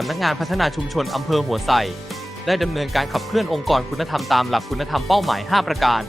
สำนักงานพัฒนาชุมชนอำเภอหัวไส่ได้ดำเนินการขับเคลื่อนองค์กรคุณธรรมตามหลักคุณธรรมเป้าหมาย 5 ประการ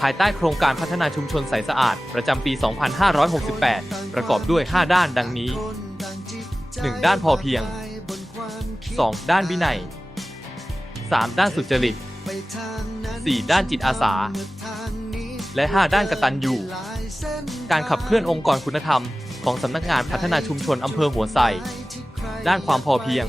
ภายใต้โครงการพัฒนาชุมชนใสสะอาด ประจำปี 2568 ประกอบด้วย 5 ด้านดังนี้ 1. ด้านพอเพียง 2. ด้านวินัย 3. ด้านสุจริต 4. ด้านจิตอาสา และ 5 ด้านกตัญญูการขับเคลื่อนองค์กรคุณธรรม ของสำนักงานพัฒนาชุมชนอำเภอหัวไส่ ด้านความพอเพียง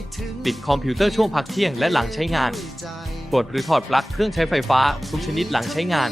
ปิดคอมพิวเตอร์ช่วงพักเที่ยงและหลังใช้งาน ปลดหรือถอดปลั๊กเครื่องใช้ไฟฟ้าทุกชนิดหลังใช้งาน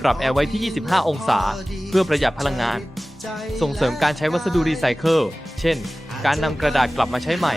ปรับแอร์ไว้ที่ 25 องศา เพื่อประหยัดพลังงาน ส่งเสริมการใช้วัสดุรีไซเคิล เช่น การนำกระดาษกลับมาใช้ใหม่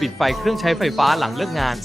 ปิดไฟเครื่องใช้ไฟฟ้าหลังเลิกงาน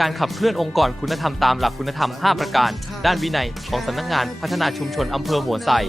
การขับเคลื่อนองค์กรคุณธรรมตามหลักคุณธรรม 5 ประการ ด้านวินัยของสำนักงานพัฒนาชุมชนอำเภอหัวไส่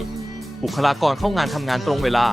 บุคลากรเข้างานทำงานตรงเวลา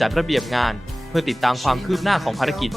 จัดระเบียบงาน พื่อติดตามความคืบหน้าของภารกิจ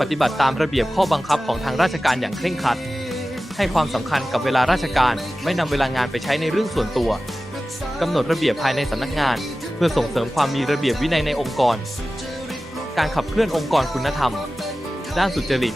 ปฏิบัติตามระเบียบข้อบังคับของทางราชการอย่างเคร่งครัด ให้ความสำคัญกับเวลาราชการไม่นำเวลางานไปใช้ในเรื่องส่วนตัวกำหนดระเบียบภายในสำนักงาน เพื่อส่งเสริมความมีระเบียบวินัยในองค์กร การขับเคลื่อนองค์กรคุณธรรม ด้านสุจริต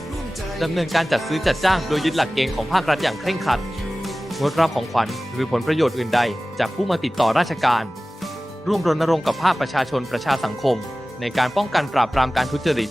ดำเนินการจัดซื้อจัดจ้างโดยยึดหลักเกณฑ์ของภาครัฐอย่างเคร่งครัด งดรับของขวัญหรือผลประโยชน์อื่นใด จากผู้มาติดต่อราชการ ร่วมรณรงค์กับภาคประชาชนประชาสังคม ในการป้องกันปราบปรามการทุจริต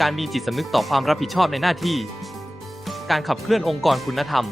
การมีจิตสำนึกต่อความรับผิดชอบในหน้าที่ การขับเคลื่อนองค์กรคุณธรรม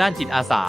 ด้านจิตอาสา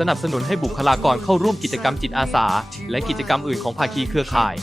สนับสนุนให้บุคลากรเข้าร่วมกิจกรรมจิตอาสา และกิจกรรมอื่นของภาคีเครือข่าย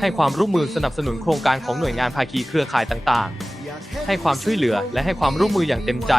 ให้ความร่วมมือสนับสนุนโครงการของหน่วยงานภาคีเครือข่ายต่างๆ ให้ความช่วยเหลือและให้ความร่วมมืออย่างเต็มใจ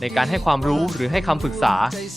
ในการให้ความรู้หรือให้คำปรึกษา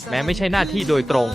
แม้ไม่ใช่หน้าที่โดยตรง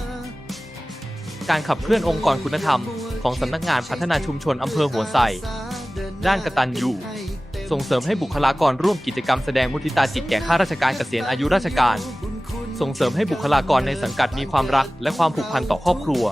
การขับเคลื่อนองค์กรคุณธรรม ของสำนักงานพัฒนาชุมชนอำเภอหัวไส่ด้านกตัญญูส่งเสริมให้บุคลากรร่วมกิจกรรมแสดงมุทิตาจิตแก่ข้าราชการเกษียณอายุราชการ ส่งเสริมให้บุคลากรในสังกัดมีความรักและความผูกพันต่อครอบครัว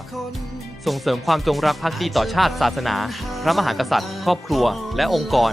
ส่งเสริมความจงรักภักดีต่อชาติศาสนา พระมหากษัตริย์ ครอบครัว และองค์กร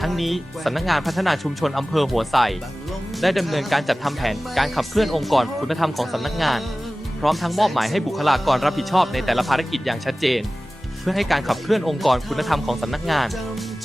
ทั้งนี้สำนักงานพัฒนาชุมชนอำเภอหัวไส่ได้ดำเนินการจัดทำแผนการขับเคลื่อนองค์กรคุณธรรมของสำนักงาน ร้อมทั้งมอบหมายให้บุคลากรรับผิดชอบในแต่ละภารกิจอย่างชัดเจน เพื่อให้การขับเคลื่อนองค์กรคุณธรรมของสำนักงาน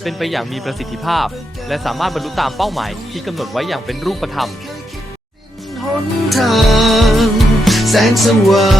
เป็นไปอย่างมีประสิทธิภาพ และสามารถบรรลุตามเป้าหมายที่กำหนดไว้อย่างเป็นรูปธรรมหนทางแสงสว่า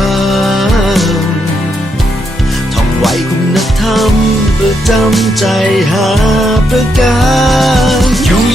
งท่องไว้คุณธรรมประจำใจหาประการ